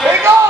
Take off!